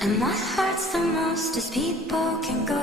And what hurts the most is people can go.